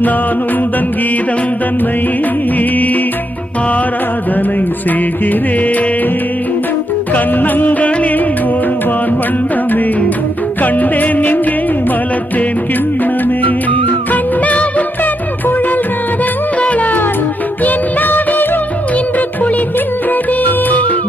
நானும் தன் கீதம் தன்னை ஆராதனை செய்கிறேன் கண்ணங்களில் ஒரு வான் வண்ணமே கண்டேன் இங்கே மலர்த்தேன் கிள்ளி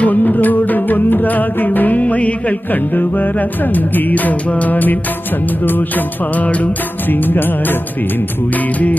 ஒன்றோடு ஒன்றாகி உண்மைகள் கண்டு வர சங்கீதவானில் சந்தோஷம் பாடும் சிங்காரத்தின் குயிலே.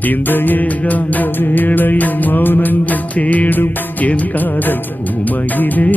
இந்த ஏகாந்த வேளையும் மௌனங்கள் தேடும் என் காதல் உமையிலே.